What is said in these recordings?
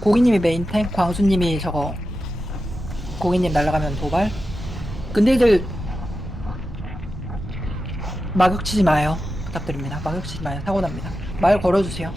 고기님이 메인 탱, 광수님이 저거 고기님 날아가면 도발. 근데들 마격 치지 마요. 부탁드립니다. 마격 치지 마요. 사고 납니다. 말 걸어주세요.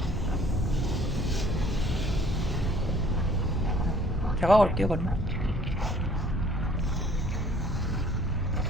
제가 걸게요 그러면.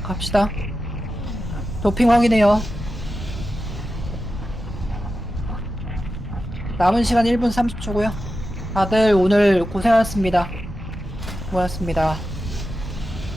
갑시다. 도핑 확인해요. 남은 시간 1분 30초고요. 다들 오늘 고생하셨습니다. 고맙습니다.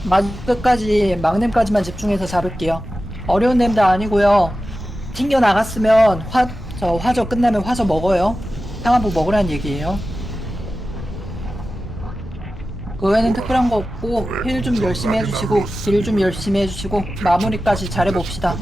마지막 끝까지 막냄까지만 집중해서 잡을게요. 어려운 냄도 아니고요. 튕겨 나갔으면 화, 저 화저 끝나면 화저 먹어요. 상한부 먹으라는 얘기예요. 그 외에는 특별한 거 없고 힐 좀 열심히 해주시고 딜좀 열심히 해주시고 마무리까지 잘해봅시다.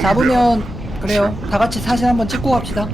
잡으면 그래요. 다 같이 사진 한번 찍고 갑시다.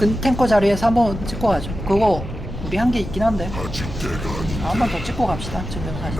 근 탱커 자리에서 한번 찍고 가죠. 그거 우리 한게 있긴 한데 아직 때가 아니 한번 더 찍고 갑시다. 증명 사진.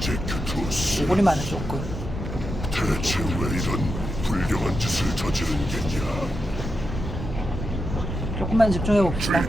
큐투스 오고리만은 조금. 대체 왜 이런 불경한 짓을 저지른 게냐 조금만 집중해 봅시다.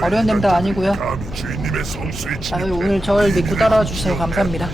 어려운 냄도 아니고요. 감히 주인님의 오늘 절 믿고 따라와 주셔서 감사합니다.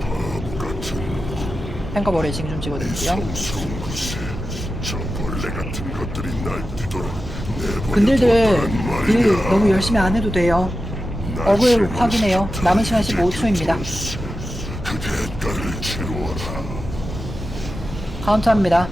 바보 같은 탱커 머리에 징좀이 찍어드릴게요. 내버려뒀단 일 말이야 너무 열심히 안 해도 돼요. 어글 확인해요. 남은 시간 15초입니다. 그 대가를 치루어라 카운트합니다.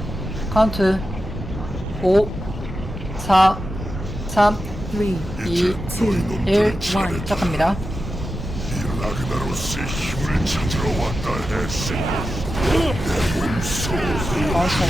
카운트 5, 4, 3, 2, 1, 1 시작합니다. 이 라그나로스의 힘을 찾으러 왔다 했으니 내 몸속 카운트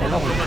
내가 볼게.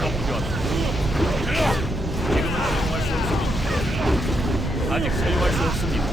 아직 사용할 수 없습니다.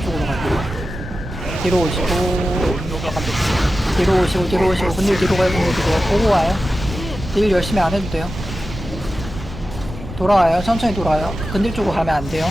이쪽으로 갈게요. 뒤로 오시고. 뒤로 오시고, 뒤로 오시고, 근데 뒤로 가요, 근데 뒤로. 보고 와요. 일 열심히 안 해도 돼요. 돌아와요. 천천히 돌아와요. 근딜 쪽으로 가면 안 돼요.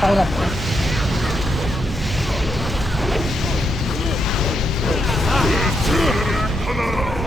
사고 납니다.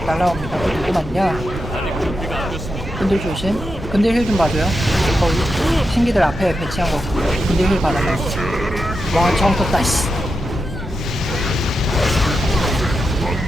날라옵니다. 누구 맞냐? 아직 준비가 안 됐습니다. 근딜 조심. 근딜 힐 좀 봐줘요. 거기 신기들 앞에 배치한 거. 근딜 힐 받아요. 와, 처음 떴다, 씨.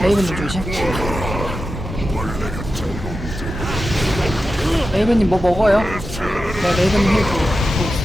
레이븐님 조심. 레이븐님 뭐 먹어요? 네, 레이븐님 힐 주고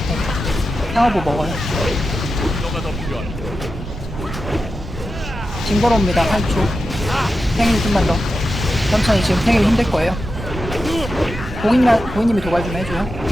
테니까. 향하고 먹어요. 징벌옵니다. 8초. 탱일 좀만 더. 천천히 지금 탱일 힘들 거예요. 고객님, 고객님이 도발 좀 해줘요. 안.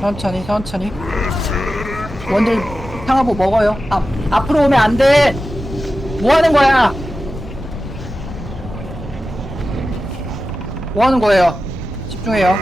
천천히 천천히 원딜 상하보 먹어요 아, 앞으로 오면 안 돼 뭐 하는 거야 뭐 하는 거예요? 집중해요.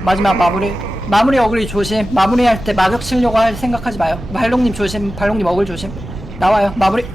마지막 마무리. 마무리 어글이 조심. 마무리할 때 마격 치려고 할 생각하지 마요. 발롱님 조심. 발롱님 어글 조심. 나와요. 마무리.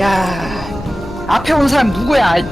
야. 앞에 온 사람 누구야? 아이,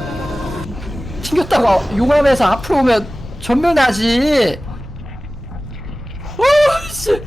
튕겼다고 용암에서 앞으로 오면 전멸나지. 오, 씨.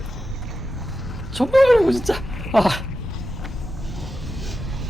전멸이고 진짜. 아.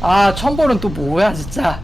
아, 천벌은 또 뭐야, 진짜.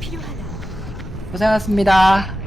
필요하다. 고생하셨습니다.